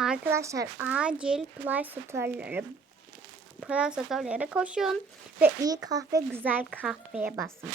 Arkadaşlar acil Play Store'lara Play Store'lara koşun ve iyi kahve güzel kahveye basın.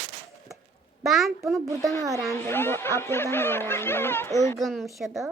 Ben bunu buradan öğrendim. Bu abladan öğrendim. Uygunmuş adı.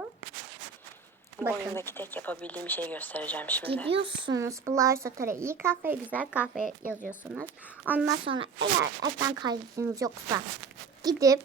Bu Bakın. oyundaki tek yapabildiğim şeyi göstereceğim şimdi. Gidiyorsunuz Play Store'a iyi kahve güzel kahve yazıyorsunuz. Ondan sonra eğer ekran kaydınız yoksa gidip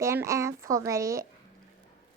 benim en favori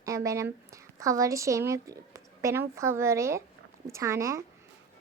e, benim favori şeyimi benim favori bir tane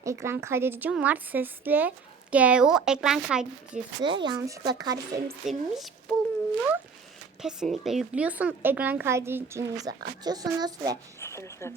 ekran kaydedicim var. Sesli GU ekran kaydedicisi. Yanlışlıkla kaydetmişmiş bunu. Kesinlikle yüklüyorsunuz. Ekran kaydedicinizi açıyorsunuz ve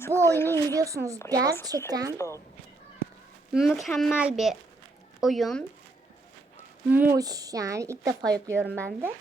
bu oyunu basıp Gerçekten mükemmel bir oyun. Muş yani ilk defa yüklüyorum ben de.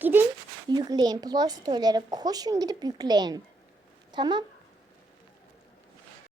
Gidin yükleyin. Play Store'lara koşun gidip yükleyin. Tamam.